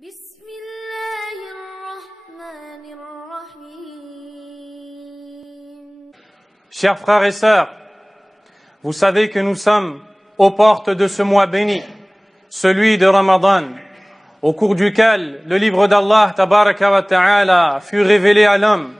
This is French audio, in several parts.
بسم الله الرحمن الرحيم Chers frères et sœurs, vous savez que nous sommes aux portes de ce mois béni, celui de Ramadan, au cours duquel le livre d'Allah tabaraka wa ta'ala fut révélé à l'homme.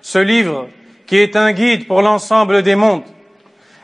Ce livre qui est un guide pour l'ensemble des mondes.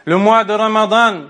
Le mois de Ramadan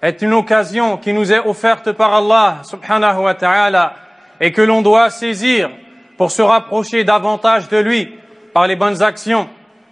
est une occasion qui nous est offerte par Allah subhanahu wa ta'ala et que l'on doit saisir pour se rapprocher davantage de lui par les bonnes actions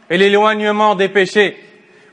et l'éloignement des péchés.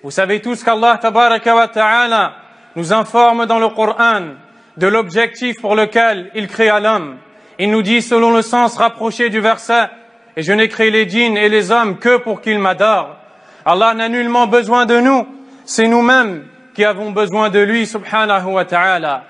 Vous savez tous qu'Allah ta'ala nous informe dans le Coran de l'objectif pour lequel il créa l'homme. Il nous dit selon le sens rapproché du verset, et je n'ai créé les djinns et les hommes que pour qu'ils m'adorent. Allah n'a nullement besoin de nous, c'est nous-mêmes qui avons besoin de lui, subhanahu wa ta'ala.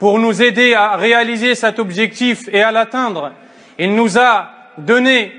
Pour nous aider à réaliser cet objectif et à l'atteindre, il nous a donné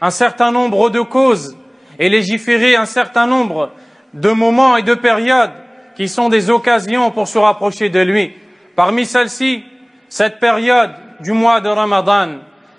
un certain nombre de causes et légiféré un certain nombre de moments et de périodes qui sont des occasions pour se rapprocher de lui. Parmi celles-ci, cette période du mois de Ramadan,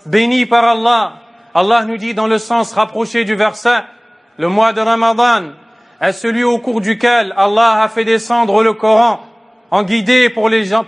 bénie par Allah, Allah nous dit dans le sens rapproché du verset, le mois de Ramadan est celui au cours duquel Allah a fait descendre le Coran en guidé pour les gens,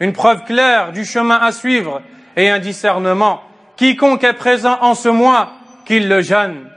une preuve claire du chemin à suivre et un discernement. Quiconque est présent en ce mois, qu'il le jeûne.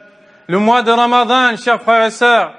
Le mois de Ramadan, chers frères et sœurs,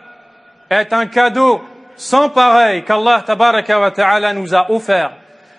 est un cadeau sans pareil qu'Allah wa ta'ala nous a offert.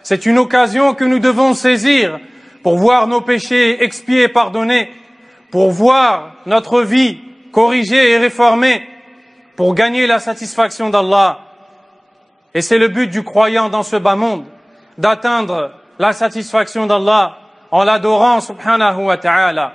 C'est une occasion que nous devons saisir pour voir nos péchés expiés et pardonnés, pour voir notre vie corrigée et réformée, pour gagner la satisfaction d'Allah. Et c'est le but du croyant dans ce bas monde, d'atteindre la satisfaction d'Allah en l'adorant subhanahu wa ta'ala.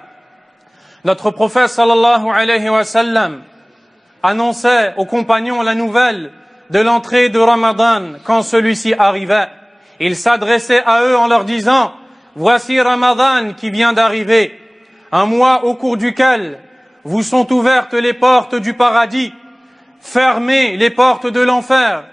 Notre prophète sallallahu alayhi wa sallam annonçait aux compagnons la nouvelle de l'entrée de Ramadan quand celui-ci arrivait. Il s'adressait à eux en leur disant, voici Ramadan qui vient d'arriver, un mois au cours duquel vous sont ouvertes les portes du paradis, fermées les portes de l'enfer,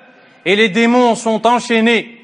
et les démons sont enchaînés.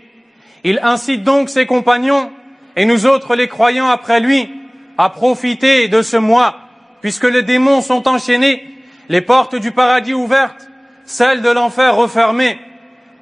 Il incite donc ses compagnons, et nous autres les croyants après lui, à profiter de ce mois, puisque les démons sont enchaînés, les portes du paradis ouvertes, celles de l'enfer refermées,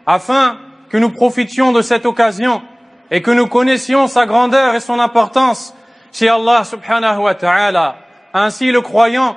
afin que nous profitions de cette occasion et que nous connaissions sa grandeur et son importance chez Allah subhanahu wa ta'ala. Ainsi le croyant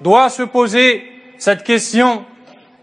doit se poser cette question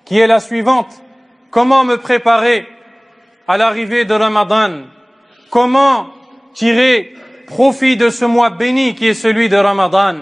qui est la suivante. Comment me préparer à l'arrivée de Ramadan? Comment tirer profit de ce mois béni qui est celui de Ramadan?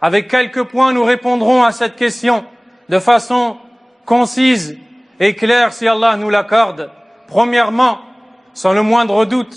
Avec quelques points, nous répondrons à cette question de façon concise et claire si Allah nous l'accorde. Premièrement, sans le moindre doute,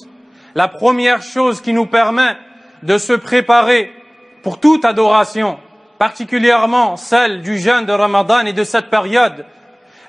la première chose qui nous permet de se préparer pour toute adoration, particulièrement celle du jeûne de Ramadan et de cette période,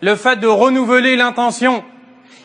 le fait de renouveler l'intention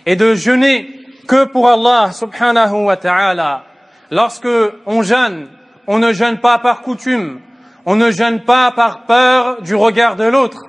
et de jeûner que pour Allah subhanahu wa ta'ala. Lorsque on jeûne, on ne jeûne pas par coutume, on ne jeûne pas par peur du regard de l'autre,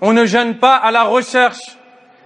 on ne jeûne pas à la recherche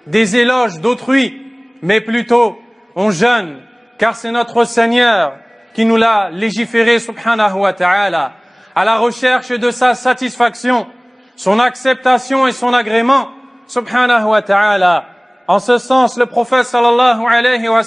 des éloges d'autrui, mais plutôt on jeûne car c'est notre Seigneur qui nous l'a légiféré subhanahu wa ta'ala à la recherche de sa satisfaction, son acceptation et son agrément subhanahu wa ta'ala. En ce sens, le prophète sallallahu alayhi wa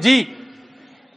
dit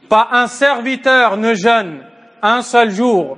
pas un serviteur ne jeûne un seul jour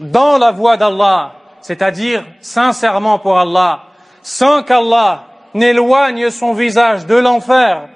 dans la voie d'Allah, c'est-à-dire sincèrement pour Allah, sans qu'Allah n'éloigne son visage de l'enfer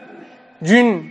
d'une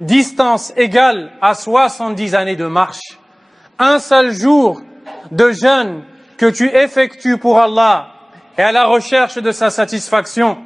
distance égale à 70 années de marche. Un seul jour de jeûne que tu effectues pour Allah et à la recherche de sa satisfaction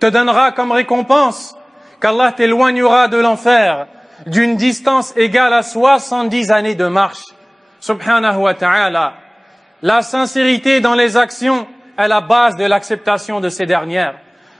te donnera comme récompense qu'Allah t'éloignera de l'enfer d'une distance égale à 70 années de marche. Subhanahu wa ta'ala. La sincérité dans les actions est la base de l'acceptation de ces dernières.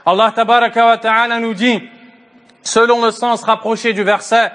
Allah tabaraka wa ta'ala nous dit, selon le sens rapproché du verset,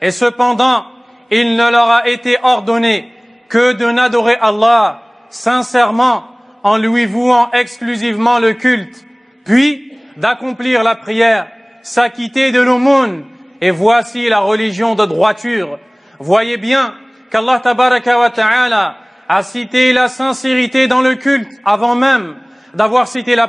et cependant, il ne leur a été ordonné que de n'adorer Allah sincèrement en lui vouant exclusivement le culte, puis d'accomplir la prière, s'acquitter de l'aumône, et voici la religion de droiture. Voyez bien qu'Allah tabaraka wa ta'ala a cité la sincérité dans le culte avant même d'avoir cité la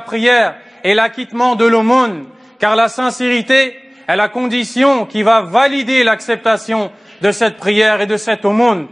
prière et l'acquittement de l'aumône, car la sincérité est la condition qui va valider l'acceptation de cette prière et de cette aumône.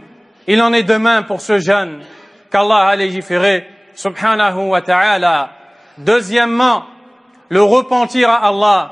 Il en est demain pour ce jeune qu'Allah a légiféré, subhanahu wa ta'ala. Deuxièmement, le repentir à Allah.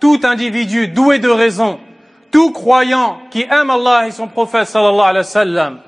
Tout individu doué de raison, tout croyant qui aime Allah et son prophète sallallahu alayhi wa sallam,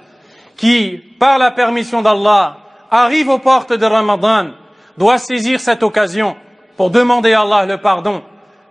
qui, par la permission d'Allah, arrive aux portes de Ramadan, doit saisir cette occasion pour demander à Allah le pardon,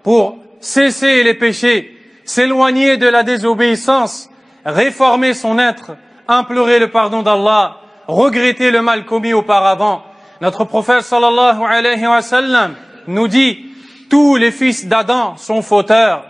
pour cesser les péchés, s'éloigner de la désobéissance, réformer son être, implorer le pardon d'Allah, regretter le mal commis auparavant. Notre prophète sallallahu alayhi wa sallam nous dit, tous les fils d'Adam sont fauteurs,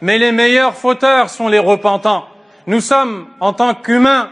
mais les meilleurs fauteurs sont les repentants. Nous sommes, en tant qu'humains,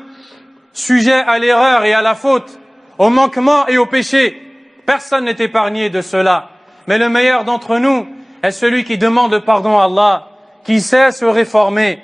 sujets à l'erreur et à la faute, au manquement et au péché. Personne n'est épargné de cela. Mais le meilleur d'entre nous est celui qui demande pardon à Allah, qui sait se réformer.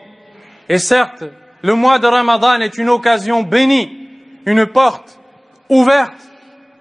Et certes, le mois de Ramadan est une occasion bénie, une porte ouverte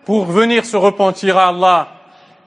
pour venir se repentir à Allah.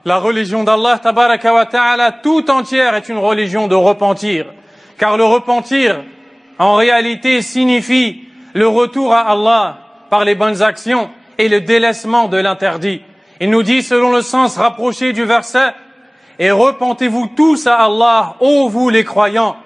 La religion d'Allah, tout entière est une religion de repentir. Car le repentir, en réalité, signifie le retour à Allah par les bonnes actions et le délaissement de l'interdit. Il nous dit, selon le sens rapproché du verset, et repentez-vous tous à Allah, ô vous les croyants,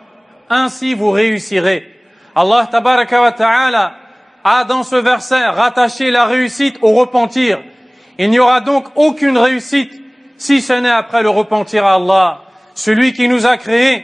ainsi vous réussirez. Allah a dans ce verset rattaché la réussite au repentir. Il n'y aura donc aucune réussite si ce n'est après le repentir à Allah, celui qui nous a créés,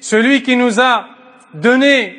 celui qui nous a donné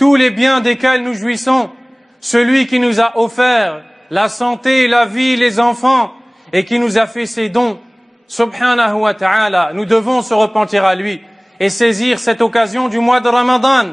tous les biens desquels nous jouissons, celui qui nous a offert la santé, la vie, les enfants, et qui nous a fait ses dons, subhanahu wa ta'ala, nous devons se repentir à lui et saisir cette occasion du mois de Ramadan.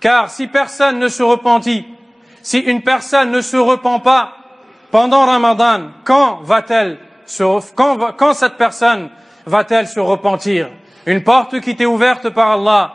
Car si personne ne se repentit, si une personne ne se repent pas pendant Ramadan, quand va-t-elle se, quand, cette personne va-t-elle se repentir? Une porte qui t'est ouverte par Allah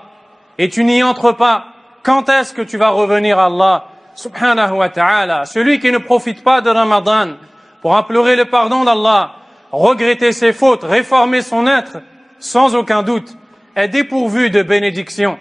et tu n'y entres pas. Quand est-ce que tu vas revenir à Allah? Subhanahu wa ta'ala? Celui qui ne profite pas de Ramadan pour implorer le pardon d'Allah, regretter ses fautes, réformer son être, sans aucun doute, est dépourvu de bénédiction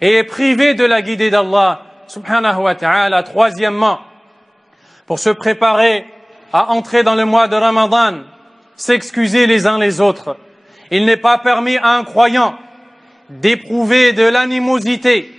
et est privé de la guidée d'Allah, subhanahu wa ta'ala. Troisièmement, pour se préparer à entrer dans le mois de Ramadan, s'excuser les uns les autres. Il n'est pas permis à un croyant d'éprouver de l'animosité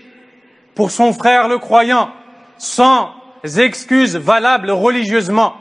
pour son frère le croyant sans excuses valables religieusement,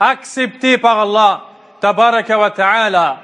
acceptées par Allah, ta'ala.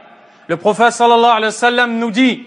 Le prophète sallallahu nous dit,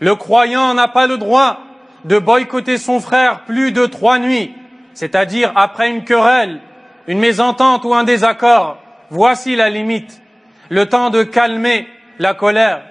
le croyant n'a pas le droit de boycotter son frère plus de trois nuits, c'est-à-dire après une querelle, une mésentente ou un désaccord. Voici la limite, le temps de calmer la colère.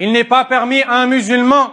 Il n'est pas permis à un musulman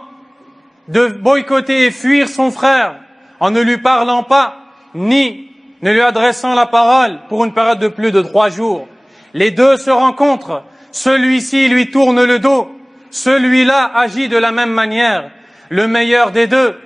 de boycotter et fuir son frère en ne lui parlant pas, ni ne lui adressant la parole pour une période de plus de trois jours. Les deux se rencontrent, celui-ci lui tourne le dos, celui-là agit de la même manière. Le meilleur des deux,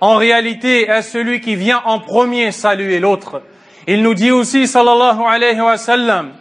en réalité, est celui qui vient en premier saluer l'autre. Il nous dit aussi, sallallahu alayhi wa sallam,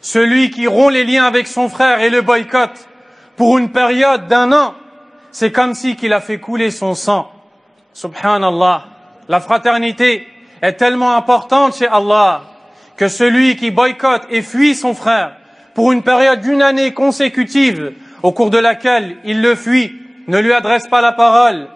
celui qui rompt les liens avec son frère et le boycotte pour une période d'un an, c'est comme si qu'il a fait couler son sang. Subhanallah. La fraternité est tellement importante chez Allah que celui qui boycotte et fuit son frère pour une période d'une année consécutive au cours de laquelle il le fuit, ne lui adresse pas la parole,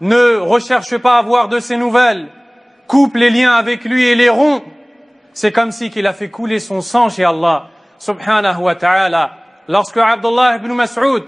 ne recherche pas à avoir de ses nouvelles, coupe les liens avec lui et les rompt, c'est comme si qu'il a fait couler son sang chez Allah, subhanahu wa ta'ala. Lorsque Abdullah ibn Mas'ud,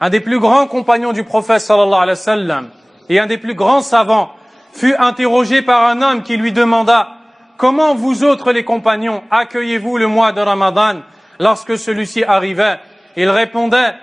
un des plus grands compagnons du prophète sallallahu alayhi wa sallam, et un des plus grands savants, fut interrogé par un homme qui lui demanda Comment vous autres les compagnons accueillez-vous le mois de Ramadan? Lorsque celui-ci arrivait Il répondait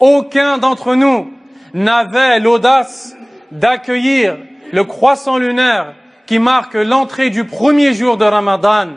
Aucun d'entre nous n'avait l'audace d'accueillir le croissant lunaire qui marque l'entrée du premier jour de Ramadan,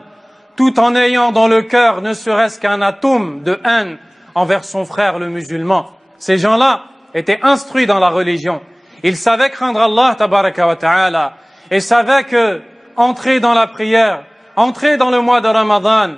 tout en ayant dans le cœur ne serait-ce qu'un atome de haine envers son frère le musulman. Ces gens-là étaient instruits dans la religion. Ils savaient craindre Allah, tabaraka ta'ala. et savait que entrer dans la prière, entrer dans le mois de Ramadan,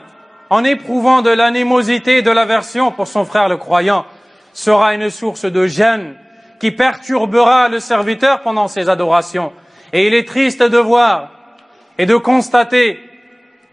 en éprouvant de l'animosité et de l'aversion pour son frère le croyant, sera une source de gêne qui perturbera le serviteur pendant ses adorations. Et il est triste de voir et de constater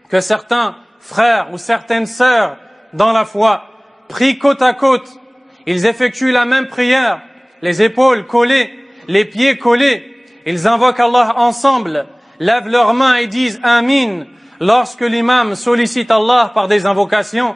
que certains frères ou certaines sœurs dans la foi, pris côte à côte, ils effectuent la même prière, les épaules collées, les pieds collés, ils invoquent Allah ensemble, lèvent leurs mains et disent Amin lorsque l'imam sollicite Allah par des invocations,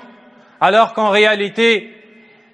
alors qu'en réalité,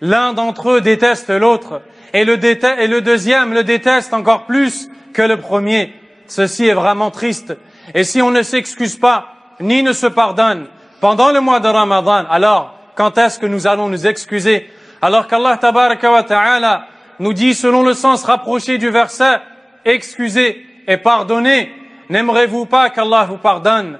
l'un d'entre eux déteste l'autre. Et le deuxième le déteste encore plus que le premier. Ceci est vraiment triste. Et si on ne s'excuse pas, ni ne se pardonne pendant le mois de Ramadan, alors quand est-ce que nous allons nous excuser? Alors qu'Allah ta'ala nous dit selon le sens rapproché du verset, excusez et pardonnez. N'aimerez-vous pas qu'Allah vous pardonne?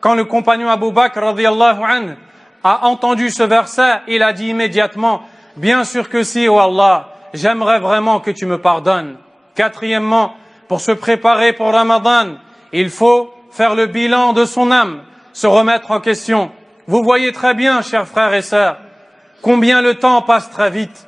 Quand le compagnon Abu Bakr anhu, a entendu ce verset, il a dit immédiatement, bien sûr que si, oh Allah, j'aimerais vraiment que tu me pardonnes. Quatrièmement, pour se préparer pour Ramadan, il faut faire le bilan de son âme, se remettre en question. Vous voyez très bien, chers frères et sœurs, combien le temps passe très vite,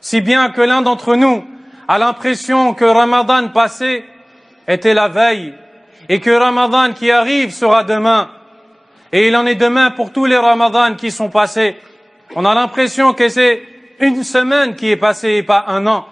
si bien que l'un d'entre nous a l'impression que Ramadan passé était la veille et que Ramadan qui arrive sera demain. Et il en est demain pour tous les Ramadans qui sont passés. On a l'impression que c'est une semaine qui est passée et pas un an.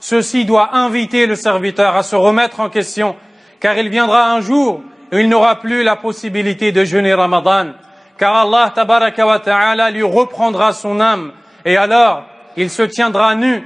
Ceci doit inviter le serviteur à se remettre en question, car il viendra un jour où il n'aura plus la possibilité de jeûner Ramadan, car Allah tabaraka ta'ala lui reprendra son âme, et alors il se tiendra nu,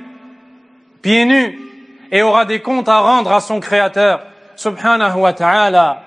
pieds nus, et aura des comptes à rendre à son Créateur, subhanahu wa ta'ala.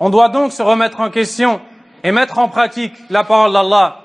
On doit donc se remettre en question et mettre en pratique la parole d'Allah.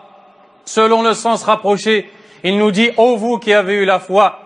Selon le sens rapproché il nous dit, ô vous qui avez eu la foi,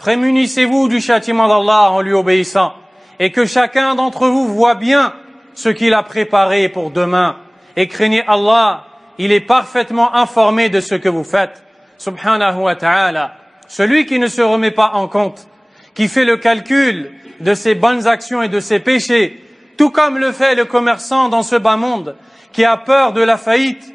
prémunissez-vous du châtiment d'Allah en lui obéissant, et que chacun d'entre vous voit bien ce qu'il a préparé pour demain, et craignez Allah, il est parfaitement informé de ce que vous faites. Subhanahu wa ta'ala. Celui qui ne se remet pas en compte, qui fait le calcul de ses bonnes actions et de ses péchés, tout comme le fait le commerçant dans ce bas monde, qui a peur de la faillite,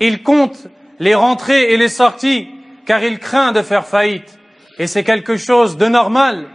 il compte les rentrées et les sorties, car il craint de faire faillite. Et c'est quelque chose de normal,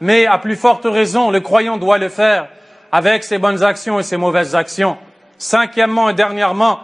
mais à plus forte raison, le croyant doit le faire avec ses bonnes actions et ses mauvaises actions. Cinquièmement et dernièrement,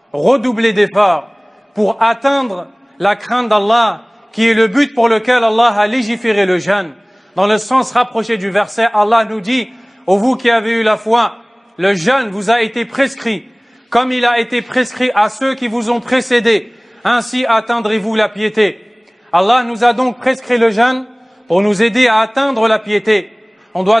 redoubler d'efforts pour atteindre la crainte d'Allah, qui est le but pour lequel Allah a légiféré le jeûne. Dans le sens rapproché du verset, Allah nous dit, ô vous qui avez eu la foi, le jeûne vous a été prescrit, comme il a été prescrit à ceux qui vous ont précédés, ainsi atteindrez-vous la piété. Allah nous a donc prescrit le jeûne pour nous aider à atteindre la piété. On doit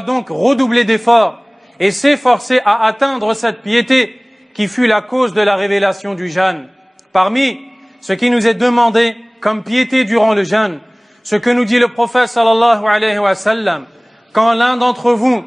donc redoubler d'efforts et s'efforcer à atteindre cette piété qui fut la cause de la révélation du jeûne. Parmi ce qui nous est demandé comme piété durant le jeûne, ce que nous dit le prophète sallallahu alayhi wa sallam, quand l'un d'entre vous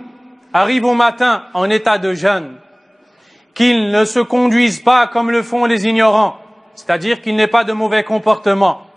arrive au matin en état de jeûne, qu'il ne se conduise pas comme le font les ignorants, c'est-à-dire qu'il n'ait pas de mauvais comportement,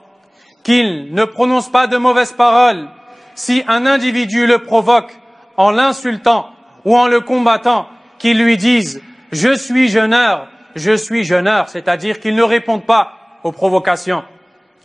qu'il ne prononce pas de mauvaises paroles. Si un individu le provoque en l'insultant ou en le combattant, qu'il lui dise je suis jeûneur, je suis jeûneur, c'est-à-dire qu'il ne réponde pas aux provocations,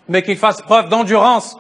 mais qu'il fasse preuve d'endurance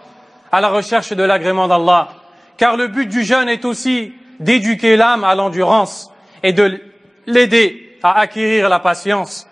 à la recherche de l'agrément d'Allah. Car le but du jeûne est aussi d'éduquer l'âme à l'endurance et de l'aider à acquérir la patience.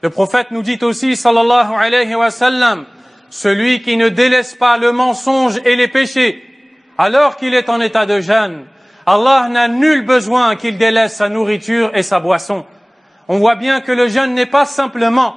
Le prophète nous dit aussi, sallallahu alayhi wa sallam, celui qui ne délaisse pas le mensonge et les péchés, alors qu'il est en état de jeûne, Allah n'a nul besoin qu'il délaisse sa nourriture et sa boisson. On voit bien que le jeûne n'est pas simplement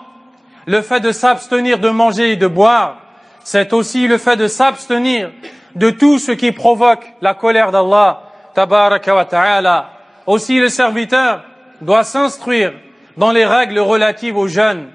le fait de s'abstenir de manger et de boire, c'est aussi le fait de s'abstenir de tout ce qui provoque la colère d'Allah, tabaraka wa ta'ala. Aussi le serviteur doit s'instruire dans les règles relatives au jeûne.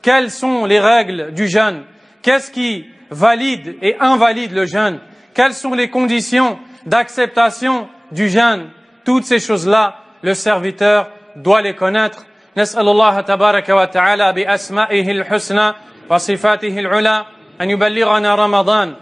Quelles sont les règles du jeûne? Qu'est-ce qui valide et invalide le jeûne? Quelles sont les conditions d'acceptation du jeûne? Toutes ces choses-là, le serviteur doit les connaître. نسأل الله تبارك وتعالى بأسمائه الحسنى وصفاته العلى أن يبلغنا رمضان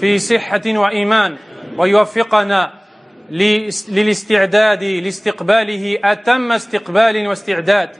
في صحة وإيمان ويوفقنا للاستعداد لاستقباله أتم استقبال واستعداد.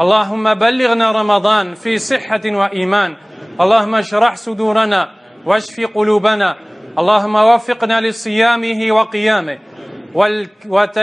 اللهم بلغنا رمضان في صحة وإيمان اللهم اشرح صدورنا واشف قلوبنا. اللهم وفقنا لصيامه وقيامه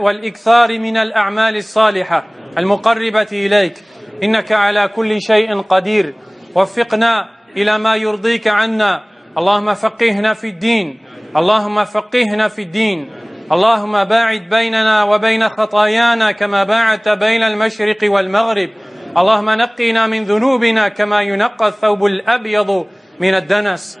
والإكثار من الأعمال الصالحة المقربة إليك. إنك على كل شيء قدير. وفقنا إلى ما يرضيك عنا. اللهم فقهنا في الدين. اللهم فقهنا في الدين. اللهم باعد بيننا وبين خطايانا كما باعدت بين المشرق والمغرب. اللهم نقنا من ذنوبنا كما ينقى الثوب الأبيض من الدنس.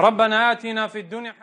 ربنا آتنا في الدنيا